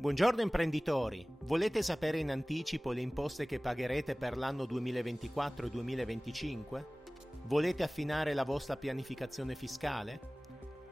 Buongiorno imprenditori, volete sapere in anticipo le imposte che pagherete per l'anno 2024 e 2025? Volete affinare la vostra pianificazione fiscale?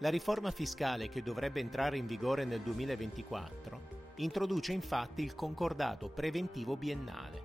La riforma fiscale che dovrebbe entrare in vigore nel 2024 introduce infatti il concordato preventivo biennale.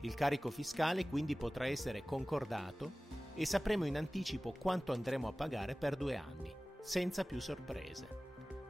Il carico fiscale quindi potrà essere concordato e sapremo in anticipo quanto andremo a pagare per due anni, senza più sorprese.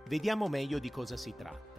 Vediamo meglio di cosa si tratta.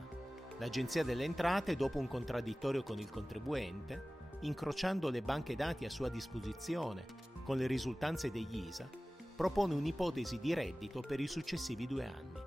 L'Agenzia delle Entrate, dopo un contraddittorio con il contribuente, incrociando le banche dati a sua disposizione con le risultanze degli ISA, propone un'ipotesi di reddito per i successivi due anni.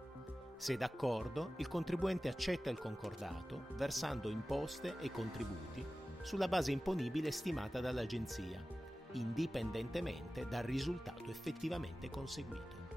Se d'accordo, il contribuente accetta il concordato versando imposte e contributi sulla base imponibile stimata dall'Agenzia, indipendentemente dal risultato effettivamente conseguito.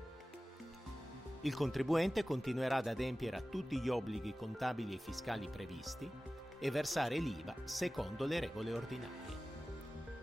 Il contribuente continuerà ad adempiere a tutti gli obblighi contabili e fiscali previsti e versare l'IVA secondo le regole ordinarie.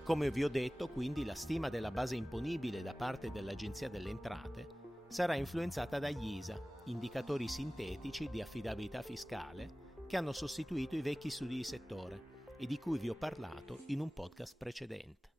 Come vi ho detto, quindi, la stima della base imponibile da parte dell'Agenzia delle Entrate sarà influenzata dagli ISA, indicatori sintetici di affidabilità fiscale, che hanno sostituito i vecchi studi di settore e di cui vi ho parlato in un podcast precedente.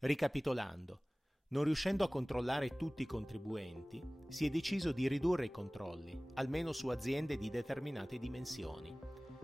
Ricapitolando, non riuscendo a controllare tutti i contribuenti, si è deciso di ridurre i controlli, almeno su aziende di determinate dimensioni.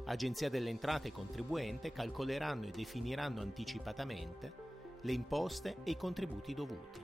Agenzia delle Entrate e contribuente calcoleranno e definiranno anticipatamente le imposte e i contributi dovuti.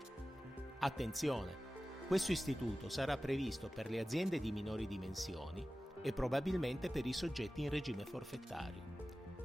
Attenzione! Questo istituto sarà previsto per le aziende di minori dimensioni e probabilmente per i soggetti in regime forfettario.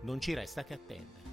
Non ci resta che attendere.